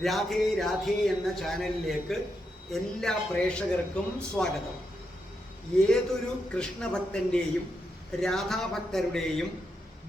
രാധേ രാധേ എന്ന ചാനലിലേക്ക് എല്ലാ പ്രേക്ഷകർക്കും സ്വാഗതം. ഏതൊരു കൃഷ്ണഭക്തന്റെയും രാധാഭക്തരുടെയും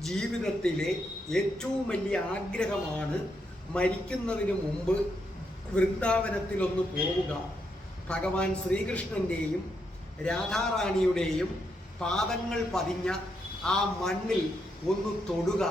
ജീവിതത്തിലെ ഏറ്റവും വലിയ ആഗ്രഹമാണ് മരിക്കുന്നതിന് മുമ്പ് വൃന്ദാവനത്തിലൊന്ന് പോവുക. ഭഗവാൻ ശ്രീകൃഷ്ണന്റെയും രാധാറാണിയുടെയും പാദങ്ങൾ പതിഞ്ഞ ആ മണ്ണിൽ ഒന്ന് തൊടുക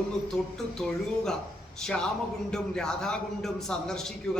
ഒന്ന് തൊട്ടു തൊഴുക ശ്യാമകുണ്ടും രാധാകുണ്ടും സന്ദർശിക്കുക.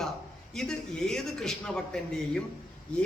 ഇത് ഏത് കൃഷ്ണഭക്തന്റെയും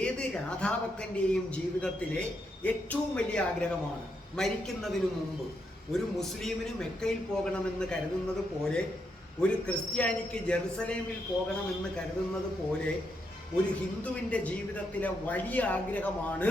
ഏത് രാധാഭക്തന്റെയും ജീവിതത്തിലെ ഏറ്റവും വലിയ ആഗ്രഹമാണ്. മരിക്കുന്നതിനു മുമ്പ് ഒരു മുസ്ലിമിന് മെക്കയിൽ പോകണമെന്ന് കരുതുന്നത് പോലെ ഒരു ക്രിസ്ത്യാനിക്ക് ജെറുസലേമിൽ പോകണമെന്ന് കരുതുന്നത് പോലെ ഒരു ഹിന്ദുവിന്റെ ജീവിതത്തിലെ വലിയ ആഗ്രഹമാണ്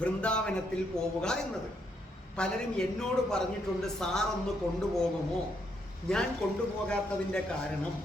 വൃന്ദാവനത്തിൽ പോവുക എന്നത്. പലരും എന്നോട് പറഞ്ഞിട്ടുണ്ട് സാറൊന്ന് കൊണ്ടുപോകുമോ? ഞാൻ കൊണ്ടുപോകാത്തതിന്റെ കാരണം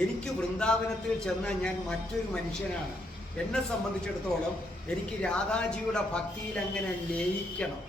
എനിക്ക് വൃന്ദാവനത്തിൽ ചെന്ന ഞാൻ മറ്റൊരു മനുഷ്യനാണ്. എന്നെ സംബന്ധിച്ചിടത്തോളം എനിക്ക് രാധാജിയുടെ ഭക്തിയിൽ അങ്ങനെ ലയിക്കണം.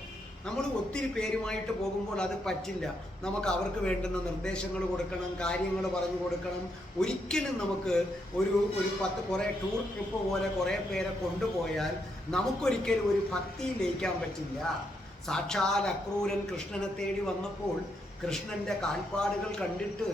നമ്മൾ ഒത്തിരി പേരുമായിട്ട് പോകുമ്പോൾ അത് പറ്റില്ല. നമുക്ക് അവർക്ക് വേണ്ടുന്ന നിർദ്ദേശങ്ങൾ കൊടുക്കണം കാര്യങ്ങൾ പറഞ്ഞു കൊടുക്കണം. ഒരിക്കലും നമുക്ക് ഒരു ഒരു പത്ത് കുറേ ടൂർ ട്രിപ്പ് പോലെ കുറേ പേരെ കൊണ്ടുപോയാൽ നമുക്കൊരിക്കലും ഒരു ഭക്തി ലയിക്കാൻ പറ്റില്ല. സാക്ഷാൽ അക്രൂരൻ കൃഷ്ണനെ തേടി വന്നപ്പോൾ കൃഷ്ണന്റെ കാൽപ്പാടുകൾ കണ്ടിട്ട്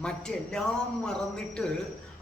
മറ്റെല്ലാം മറന്നിട്ട്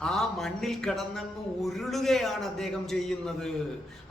ആ മണ്ണിൽ കിടന്നങ്ങ് ഉരുളുകയാണ് അദ്ദേഹം ചെയ്യുന്നത്.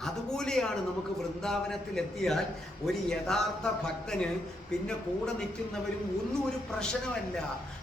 അതുപോലെയാണ് നമുക്ക് വൃന്ദാവനത്തിൽ എത്തിയാൽ ഒരു യഥാർത്ഥ ഭക്തന് പിന്നെ കൂടെ നിൽക്കുന്നവരും ഒന്നും ഒരു പ്രശ്നമല്ല.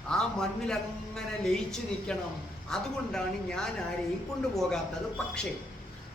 ആ മണ്ണിൽ അങ്ങനെ ലയിച്ചു നിൽക്കണം. അതുകൊണ്ടാണ് ഞാൻ ആരെയും കൊണ്ടുപോകാത്തത്. പക്ഷേ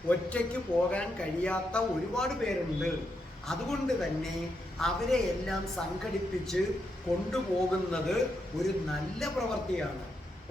ഒറ്റയ്ക്ക് പോകാൻ കഴിയാത്ത ഒരുപാട് പേരുണ്ട്. അതുകൊണ്ട് തന്നെ അവരെ എല്ലാം സംഘടിപ്പിച്ച് കൊണ്ടുപോകുന്നത് ഒരു നല്ല പ്രവൃത്തിയാണ്.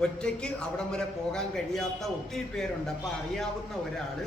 ഒറ്റയ്ക്ക് അവിടം വരെ പോകാൻ കഴിയാത്ത ഒത്തിരി പേരുണ്ട്. അപ്പൊ അറിയാവുന്ന ഒരാൾ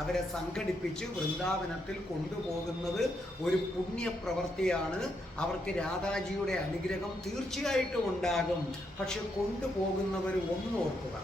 അവരെ സംഘടിപ്പിച്ച് വൃന്ദാവനത്തിൽ കൊണ്ടുപോകുന്നത് ഒരു പുണ്യ പ്രവൃത്തിയാണ്. അവർക്ക് രാധാജിയുടെ അനുഗ്രഹം തീർച്ചയായിട്ടും ഉണ്ടാകും. പക്ഷെ കൊണ്ടുപോകുന്നവർ ഒന്നോർക്കുക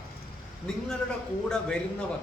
നിങ്ങളുടെ കൂടെ വരുന്നവർ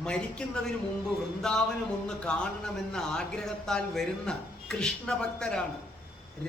മരിക്കുന്നതിന് മുമ്പ് വൃന്ദാവനം ഒന്ന് കാണണമെന്ന ആഗ്രഹത്താൽ വരുന്ന കൃഷ്ണഭക്തരാണ്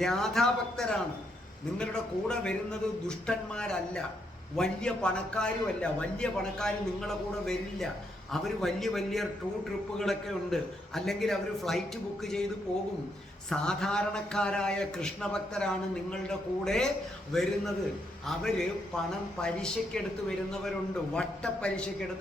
രാധാഭക്തരാണ്. നിങ്ങളുടെ കൂടെ വരുന്നത് ദുഷ്ടന്മാരല്ല വലിയ പണക്കാരുമല്ല. വലിയ പണക്കാർ നിങ്ങളുടെ കൂടെ വരില്ല. അവർ വലിയ വലിയ ടൂർ ട്രിപ്പുകളൊക്കെ ഉണ്ട്. അല്ലെങ്കിൽ അവർ ഫ്ലൈറ്റ് ബുക്ക് ചെയ്ത് പോകും. സാധാരണക്കാരായ കൃഷ്ണഭക്തരാണ് നിങ്ങളുടെ കൂടെ വരുന്നത്. അവർ പണം പലിശക്കെടുത്ത് വരുന്നവരുണ്ട് വട്ട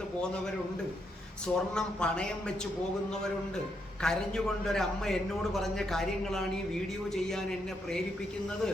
പോകുന്നവരുണ്ട്. സ്വർണം പണയം വെച്ച് പോകുന്നവരുണ്ട്. കരഞ്ഞുകൊണ്ടൊരമ്മ എന്നോട് പറഞ്ഞ കാര്യങ്ങളാണ് ഈ വീഡിയോ ചെയ്യാൻ എന്നെ പ്രേരിപ്പിക്കുന്നത്.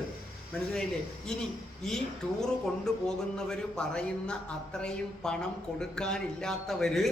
മനസ്സിലായില്ലേ? ഇനി ഈ ടൂറ് കൊണ്ടുപോകുന്നവർ പറയുന്ന അത്രയും പണം കൊടുക്കാനില്ലാത്തവര്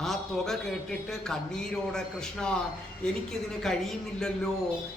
ആ തുക കേട്ടിട്ട് കണ്ണീരോടെ കൃഷ്ണ എനിക്കിതിന് കഴിയുന്നില്ലല്ലോ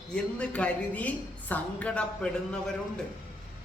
എന്ന് കരുതി സങ്കടപ്പെടുന്നവരുണ്ട്.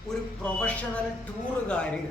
ഒരു പ്രൊഫഷണൽ ടൂറുകാര്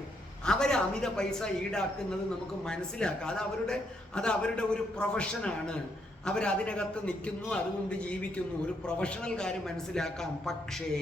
അവർ അമിത പൈസ ഈടാക്കുന്നത് നമുക്ക് മനസ്സിലാക്കാം. അത് അവരുടെ അത് അവരുടെ ഒരു പ്രൊഫഷനാണ് അവരതിനകത്ത് നിൽക്കുന്നു അതുകൊണ്ട് ജീവിക്കുന്നു. ഒരു പ്രൊഫഷണൽ കാര്യം മനസ്സിലാക്കാം. പക്ഷേ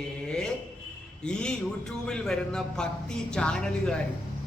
ഈ യൂട്യൂബിൽ വരുന്ന ഭക്തി ചാനലുകാർ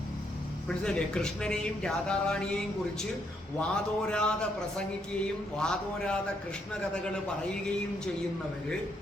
മനസ്സിലല്ലേ കൃഷ്ണനെയും രാധാറാണിയെയും കുറിച്ച് വാതോരാതെ പ്രസംഗിക്കുകയും വാതോരാതെ കൃഷ്ണകഥകൾ പറയുകയും ചെയ്യുന്നവര്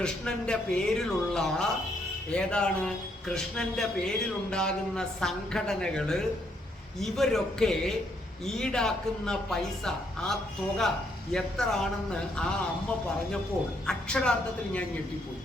കൃഷ്ണന്റെ പേരിലുള്ള ഏതാണ്? കൃഷ്ണന്റെ പേരിലുണ്ടാകുന്ന സംഘടനകൾ ഇവരൊക്കെ ഈടാക്കുന്ന പൈസ ആ തുക എത്ര ആണെന്ന് ആ അമ്മ പറഞ്ഞപ്പോൾ അക്ഷരാർത്ഥത്തിൽ ഞാൻ ഞെട്ടിപ്പോയി.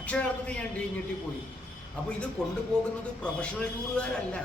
അക്ഷരാർത്ഥത്തിൽ ഞാൻ ഞെട്ടിപ്പോയി. അപ്പോൾ ഇത് കൊണ്ടുപോകുന്നത് പ്രൊഫഷണൽ ടൂറുകാരല്ല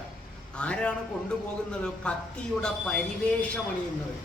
ആരാണ് കൊണ്ടുപോകുന്നത്? ഭക്തിയുടെ പരിവേഷമണിയുന്നത്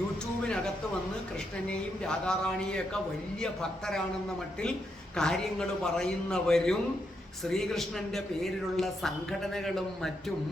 യൂട്യൂബിനകത്ത് വന്ന് കൃഷ്ണനെയും രാധാറാണിയെയൊക്കെ വലിയ ഭക്തരാണെന്ന മട്ടിൽ കാര്യങ്ങൾ പറയുന്നവരും ശ്രീകൃഷ്ണന്റെ പേരിലുള്ള സംഘടനകളും മറ്റും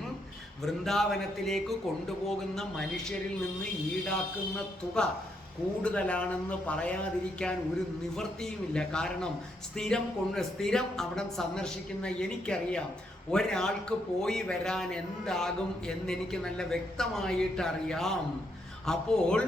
വൃന്ദാവനത്തിലേക്ക് കൊണ്ടുപോകുന്ന മനുഷ്യരിൽ നിന്ന് ഈടാക്കുന്ന തുക കൂടുതലാണെന്ന് പറയാതിരിക്കാൻ ഒരു നിവൃത്തിയുമില്ല. കാരണം സ്ഥിരം കൊണ്ട് സ്ഥിരം അവിടെ സന്ദർശിക്കുന്ന എനിക്കറിയാം. ഒരാൾക്ക് പോയി വരാൻ എന്താകും എന്നെനിക്ക് നല്ല വ്യക്തമായിട്ട് അറിയാം അപ്പോൾ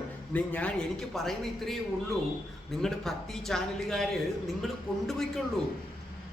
ഞാൻ എനിക്ക് പറയുന്ന ഇത്രയേ ഉള്ളൂ. നിങ്ങളുടെ ഭക്തി ചാനലുകാര് നിങ്ങൾ കൊണ്ടുപോയിക്കൊള്ളൂ.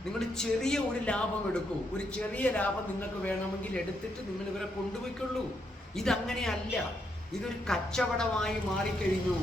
നിങ്ങൾ ചെറിയ ഒരു ലാഭം എടുക്കൂ. ഒരു ചെറിയ ലാഭം നിങ്ങൾക്ക് വേണമെങ്കിൽ എടുത്തിട്ട് നിങ്ങൾ ഇവരെ കൊണ്ടുപോയിക്കൊള്ളൂ. ഇതങ്ങനെയല്ല. ഇതൊരു കച്ചവടമായി മാറിക്കഴിഞ്ഞു.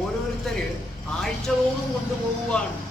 ഓരോരുത്തര് ആഴ്ചതോറും കൊണ്ടുപോകുവാണ്.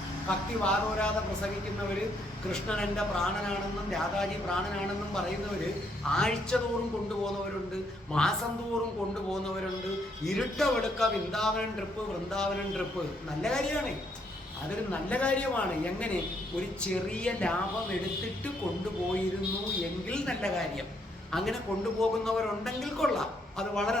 ഭക്തി വാദോരാതെ പ്രസംഗിക്കുന്നവര് കൃഷ്ണൻ എന്റെ പ്രാണനാണെന്നും രാധാജി പ്രാണനാണെന്നും പറയുന്നവര് ആഴ്ചതോറും കൊണ്ടുപോകുന്നവരുണ്ട്. മാസം തോറും കൊണ്ടുപോകുന്നവരുണ്ട്. ഇരുട്ട വെളുക്ക വൃന്ദാവനം ട്രിപ്പ് വൃന്ദാവനം ട്രിപ്പ് നല്ല കാര്യമാണ്. അതൊരു നല്ല കാര്യമാണ്. എങ്ങനെ? ഒരു ചെറിയ ലാഭം എടുത്തിട്ട് കൊണ്ടുപോയിരുന്നു എങ്കിൽ നല്ല കാര്യം. അങ്ങനെ കൊണ്ടുപോകുന്നവരുണ്ടെങ്കിൽ കൊള്ളാം. അത് വളരെ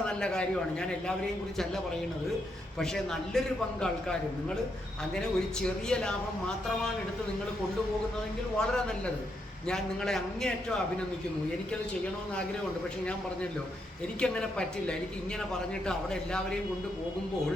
നല്ല കാര്യമാണ്. ഞാൻ എല്ലാവരെയും കുറിച്ചല്ല പറയുന്നത്. പക്ഷേ നല്ലൊരു പങ്ക് ആൾക്കാർ നിങ്ങൾ അങ്ങനെ ഒരു ചെറിയ ലാഭം മാത്രമാണ് എടുത്ത് നിങ്ങൾ കൊണ്ടുപോകുന്നതെങ്കിൽ വളരെ നല്ലത്. ഞാൻ നിങ്ങളെ അങ്ങേയറ്റം അഭിനന്ദിക്കുന്നു. എനിക്കത് ചെയ്യണമെന്ന് ആഗ്രഹമുണ്ട്. പക്ഷേ ഞാൻ പറഞ്ഞല്ലോ എനിക്കങ്ങനെ പറ്റില്ല. എനിക്ക് ഇങ്ങനെ പറഞ്ഞിട്ട് അവിടെ എല്ലാവരെയും കൊണ്ട് പോകുമ്പോൾ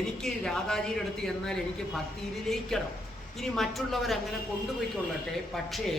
എനിക്ക് രാധാജിയുടെ അടുത്ത് എന്നാൽ എനിക്ക് ഭക്തിയിൽ ലയിക്കണം ഇനി മറ്റുള്ളവർ അങ്ങനെ കൊണ്ടുപോയിക്കൊള്ളട്ടെ. പക്ഷേ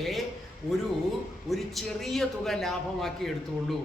ഒരു ഒരു ചെറിയ തുക ലാഭമാക്കി എടുത്തോളൂ.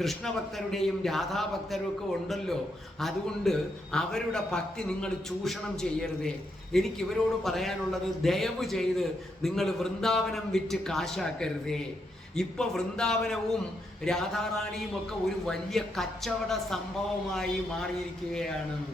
കൃഷ്ണഭക്തരുടെയും രാധാഭക്തരും ഒക്കെ ഉണ്ടല്ലോ. അതുകൊണ്ട് അവരുടെ ഭക്തി നിങ്ങൾ ചൂഷണം ചെയ്യരുതേ. എനിക്ക് ഇവരോട് പറയാനുള്ളത് ദയവ് ചെയ്ത് നിങ്ങൾ വൃന്ദാവനം വിറ്റ് കാശാക്കരുതേ. ഇപ്പൊ വൃന്ദാവനവും രാധാറാണിയും ഒക്കെ ഒരു വലിയ കച്ചവട സംഭവമായി മാറിയിരിക്കുകയാണ്.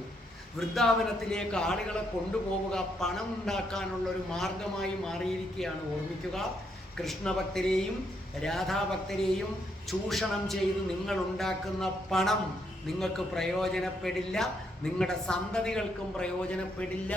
വൃന്ദാവനത്തിലേക്ക് ആളുകളെ കൊണ്ടുപോവുക പണം ഉണ്ടാക്കാനുള്ള ഒരു മാർഗമായി മാറിയിരിക്കുകയാണ്. ഓർമ്മിക്കുക കൃഷ്ണഭക്തരെയും രാധാഭക്തരെയും ചൂഷണം ചെയ്ത് നിങ്ങൾ ഉണ്ടാക്കുന്ന പണം നിങ്ങൾക്ക് പ്രയോജനപ്പെടില്ല നിങ്ങളുടെ സന്തതികൾക്കും പ്രയോജനപ്പെടില്ല.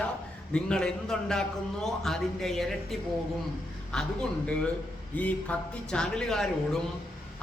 നിങ്ങൾ എന്തുണ്ടാക്കുന്നോ അതിന്റെ ഇരട്ടി പോകും. അതുകൊണ്ട് ഈ ഭക്തി ചാനലുകാരോടും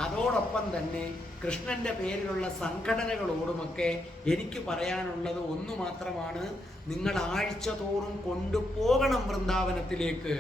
അതോടൊപ്പം തന്നെ കൃഷ്ണന്റെ പേരിലുള്ള സംഘടനകളോടുമൊക്കെ എനിക്ക് പറയാനുള്ളത് ഒന്നു മാത്രമാണ് നിങ്ങൾ ആഴ്ച തോറും കൊണ്ടുപോകണം വൃന്ദാവനത്തിലേക്ക്.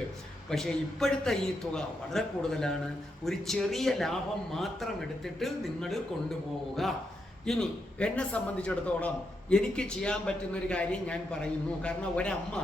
പക്ഷേ ഇപ്പോഴത്തെ ഈ തുക വളരെ കൂടുതലാണ്. ഒരു ചെറിയ ലാഭം മാത്രം എടുത്തിട്ട് നിങ്ങൾ കൊണ്ടുപോവുക. ഇനി എന്നെ സംബന്ധിച്ചിടത്തോളം എനിക്ക് ചെയ്യാൻ പറ്റുന്ന ഒരു കാര്യം ഞാൻ പറയുന്നു. കാരണം ഒരമ്മ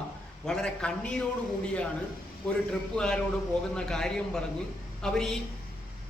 വളരെ കണ്ണീരോട് കൂടിയാണ് ഒരു ട്രിപ്പുകാരോട് പോകുന്ന കാര്യം പറഞ്ഞ് അവർ ഈ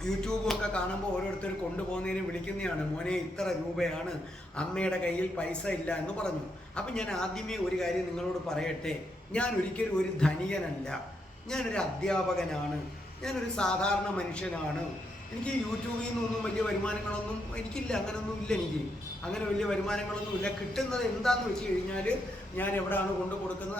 യൂട്യൂബൊക്കെ കാണുമ്പോൾ ഓരോരുത്തർ കൊണ്ടുപോകുന്നതിന് വിളിക്കുന്നതാണ് മോനെ ഇത്ര രൂപയാണ് അമ്മയുടെ കയ്യിൽ പൈസ ഇല്ല എന്ന് പറഞ്ഞു. അപ്പം ഞാൻ ആദ്യമേ ഒരു കാര്യം നിങ്ങളോട് പറയട്ടെ. ഞാൻ ഒരിക്കലും ഒരു ധനികനല്ല. ഞാനൊരു അധ്യാപകനാണ്. ഞാനൊരു സാധാരണ മനുഷ്യനാണ്. എനിക്ക് യൂട്യൂബിൽ നിന്നൊന്നും വലിയ വരുമാനങ്ങളൊന്നും എനിക്കില്ല. അങ്ങനൊന്നും ഇല്ല എനിക്ക്. അങ്ങനെ വലിയ വരുമാനങ്ങളൊന്നും ഇല്ല കിട്ടുന്നത് എന്താണെന്ന് വെച്ച് കഴിഞ്ഞാൽ ഞാൻ എവിടെയാണ് കൊണ്ടു കൊടുക്കുന്നത്?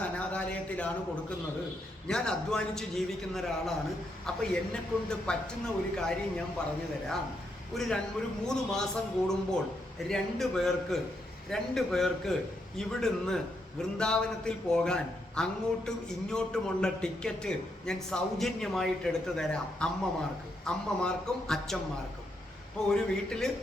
അനാഥാലയത്തിലാണ് കൊടുക്കുന്നത്. ഞാൻ അധ്വാനിച്ച് ജീവിക്കുന്ന ഒരാളാണ്. അപ്പം എന്നെ കൊണ്ട് പറ്റുന്ന ഒരു കാര്യം ഞാൻ പറഞ്ഞു തരാം. ഒരു രണ്ട് ഒരു മൂന്ന് മാസം കൂടുമ്പോൾ രണ്ട് പേർക്ക് രണ്ട് പേർക്ക് ഇവിടുന്ന് വൃന്ദാവനത്തിൽ പോകാൻ അങ്ങോട്ടും ഇങ്ങോട്ടുമുള്ള ടിക്കറ്റ് ഞാൻ സൗജന്യമായിട്ട് എടുത്തു തരാം അമ്മമാർക്ക്. അമ്മമാർക്കും അച്ഛന്മാർക്കും. ഇപ്പോൾ ഒരു വീട്ടിൽ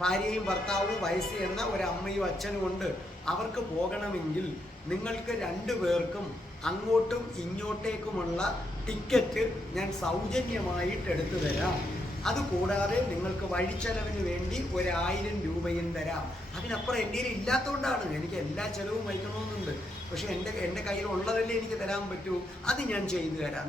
ഭാര്യയും ഭർത്താവും വയസ്സ് എന്ന ഒരു അമ്മയും അച്ഛനും ഉണ്ട്. അവർക്ക് പോകണമെങ്കിൽ നിങ്ങൾക്ക് രണ്ടു പേർക്കും അങ്ങോട്ടും ഇങ്ങോട്ടേക്കുമുള്ള ടിക്കറ്റ് ഞാൻ സൗജന്യമായിട്ട് എടുത്തു തരാം. അതുകൂടാതെ നിങ്ങൾക്ക് വഴിച്ചെലവിന് വേണ്ടി ഒരായിരം രൂപയും തരാം. അതിനപ്പുറം എന്റെ കയ്യിൽ ഇല്ലാത്തതുകൊണ്ടാണ്. എനിക്ക് എല്ലാ ചെലവും വഹിക്കണമെന്നുണ്ട്. പക്ഷേ എന്റെ എന്റെ കയ്യിൽ ഉള്ളതല്ലേ എനിക്ക് തരാൻ പറ്റൂ? അത് ഞാൻ ചെയ്തു തരാം.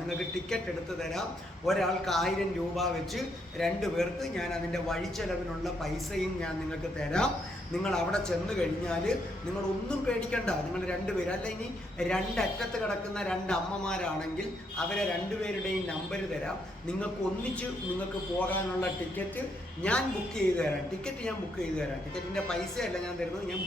നിങ്ങൾക്ക് ടിക്കറ്റ് എടുത്ത് തരാം. ഒരാൾക്ക് ആയിരം രൂപ വെച്ച് രണ്ട് പേർക്ക് ഞാൻ അതിന്റെ വഴിച്ചെലവിനുള്ള പൈസയും ഞാൻ നിങ്ങൾക്ക് തരാം. നിങ്ങൾ അവിടെ ചെന്ന് കഴിഞ്ഞാൽ നിങ്ങൾ ഒന്നും പേടിക്കണ്ട. നിങ്ങൾ പേര് അല്ല ഇനി രണ്ടറ്റത്ത് കിടക്കുന്ന രണ്ട് അമ്മമാരാണെങ്കിൽ അവരെ രണ്ടുപേരുടെയും നമ്പർ തരാം. നിങ്ങൾക്ക് ഒന്നിച്ച് നിങ്ങൾക്ക് പോകാനുള്ള ടിക്കറ്റ് ഞാൻ ബുക്ക് ചെയ്തു തരാം. ടിക്കറ്റ് ഞാൻ ബുക്ക് ചെയ്തു തരാം. ടിക്കറ്റിന്റെ പൈസയല്ല ഞാൻ തരുന്നത്. ഞാൻ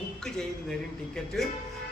ബുക്ക് ചെയ്തു തരും ടിക്കറ്റ്.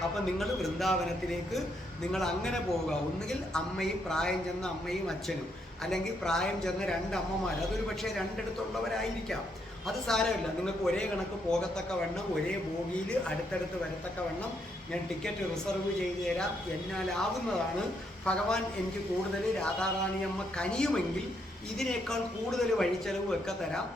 അപ്പം നിങ്ങൾ വൃന്ദാവനത്തിലേക്ക് നിങ്ങൾ അങ്ങനെ പോവുക. ഒന്നുകിൽ അമ്മയും പ്രായം ചെന്ന അമ്മയും അച്ഛനും അല്ലെങ്കിൽ പ്രായം ചെന്ന രണ്ട് അമ്മമാർ അതൊരു പക്ഷേ രണ്ടിടത്തുള്ളവരായിരിക്കാം. അത് സാരമില്ല. നിങ്ങൾക്ക് ഒരേ കണക്ക് പോകത്തക്ക വണ്ണം ഒരേ ബോഗിയിൽ അടുത്തടുത്ത് വരത്തക്ക വണ്ണം ഞാൻ ടിക്കറ്റ് റിസർവ് ചെയ്തു തരാം. എന്നാലാവുന്നതാണ് ഭഗവാൻ എനിക്ക് കൂടുതൽ രാധാറാണിയമ്മ കനിയുമെങ്കിൽ ഇതിനേക്കാൾ കൂടുതൽ വഴിച്ചെലവും ഒക്കെ തരാം.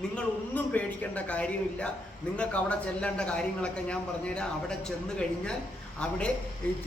നിങ്ങൾ ഒന്നും പേടിക്കേണ്ട കാര്യമില്ല. നിങ്ങൾക്ക് അവിടെ ചെല്ലേണ്ട കാര്യങ്ങളൊക്കെ ഞാൻ പറഞ്ഞുതരാം. അവിടെ ചെന്ന് കഴിഞ്ഞാൽ അവിടെ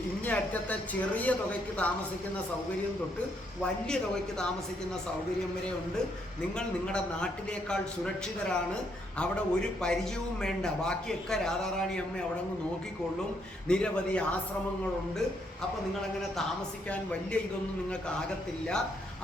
ഇങ്ങേ അറ്റത്തെ ചെറിയ തുകയ്ക്ക് താമസിക്കുന്ന സൗകര്യം തൊട്ട് വലിയ തുകയ്ക്ക് താമസിക്കുന്ന സൗകര്യം വരെ ഉണ്ട്. നിങ്ങൾ നിങ്ങളുടെ നാട്ടിലേക്കാൾ സുരക്ഷിതരാണ്. അവിടെ ഒരു പരിചയവും വേണ്ട. ബാക്കിയൊക്കെ രാധാറാണി അമ്മ അവിടെ നിന്ന് നോക്കിക്കൊള്ളും. നിരവധി ആശ്രമങ്ങളുണ്ട്. അപ്പോൾ നിങ്ങളങ്ങനെ താമസിക്കാൻ വലിയ ഇതൊന്നും നിങ്ങൾക്ക് ആകത്തില്ല.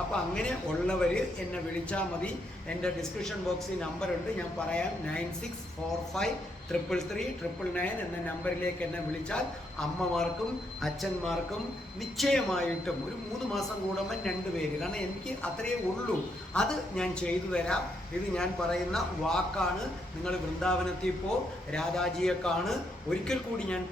അപ്പോൾ അങ്ങനെ ഉള്ളവർ എന്നെ വിളിച്ചാൽ മതി. എന്റെ ഡിസ്ക്രിപ്ഷൻ ബോക്സിൽ നമ്പർ ഉണ്ട് ഞാൻ പറയാം. Nine six four five triple three triple nine എന്ന നമ്പറിലേക്ക് എന്നെ വിളിച്ചാൽ അമ്മമാർക്കും അച്ഛന്മാർക്കും നിശ്ചയമായിട്ടും ഒരു മൂന്ന് മാസം കൂടുമ്പോൾ രണ്ട് പേര്. കാരണം എനിക്ക് അത്രയേ ഉള്ളൂ. അത് ഞാൻ ചെയ്തു തരാം. ഇത് ഞാൻ പറയുന്ന വാക്കാണ്. നിങ്ങൾ വൃന്ദാവനത്തിൽ പോ രാധാജിയെ കാണ്. ഒരിക്കൽ കൂടി ഞാൻ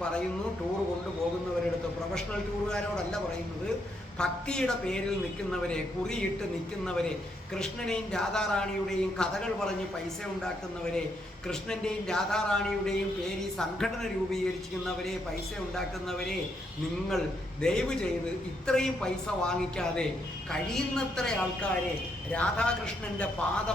പറയുന്നു ടൂർ കൊണ്ടുപോകുന്നവരെടുത്ത് പ്രൊഫഷണൽ ടൂറുകാരോടല്ല പറയുന്നത്. ഭക്തിയുടെ പേരിൽ നിൽക്കുന്നവരെ കുറിയിട്ട് നിൽക്കുന്നവരെ കൃഷ്ണനെയും രാധാറാണിയുടെയും കഥകൾ പറഞ്ഞ് പൈസ ഉണ്ടാക്കുന്നവരെ കൃഷ്ണന്റെയും രാധാറാണിയുടെയും പേരിൽ സംഘടന രൂപീകരിച്ചിരിക്കുന്നവരെ പൈസ ഉണ്ടാക്കുന്നവരെ നിങ്ങൾ ദയവ് ചെയ്ത് ഇത്രയും പൈസ വാങ്ങിക്കാതെ കഴിയുന്നത്ര ആൾക്കാരെ രാധാകൃഷ്ണന്റെ പാദ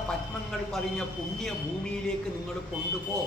പത്മങ്ങൾ പതിഞ്ഞ പുണ്യഭൂമിയിലേക്ക് നിങ്ങൾ കൊണ്ടുപോ.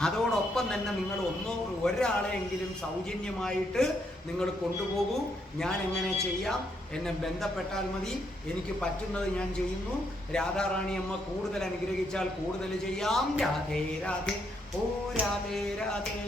അതോടൊപ്പം തന്നെ നിങ്ങൾ ഒന്നോ ഒരാളെയെങ്കിലും സൗജന്യമായിട്ട് നിങ്ങൾ കൊണ്ടുപോകൂ. ഞാൻ എങ്ങനെ ചെയ്യാം? എന്നെ ബന്ധപ്പെട്ടാൽ മതി. എനിക്ക് പറ്റുന്നത് ഞാൻ ചെയ്യുന്നു. രാധാറാണി അമ്മ കൂടുതൽ അനുഗ്രഹിച്ചാൽ കൂടുതൽ ചെയ്യാം. രാധേ രാധേ ഓ രാധേ രാധേ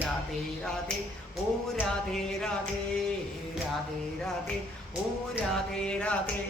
രാധേ രാധേ ഓ രാധേ രാധേ രാധേ രാധേ ഓ രാധേ രാധേ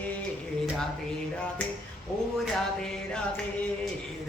രാധേ രാധേ. ഓ രാധേ രാധേ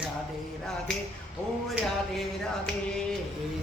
രാധേ രാധേ. ഓ രാധേ രാധേ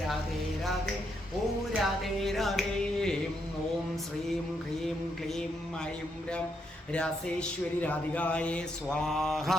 രാധേ രാധേ. ഓ രാധേ രാധേ. ഓം ശ്രീം ഹ്രീം ക്ലീം ഐം രം. രാസേശ്വരി രാധികായേ സ്വാഹ.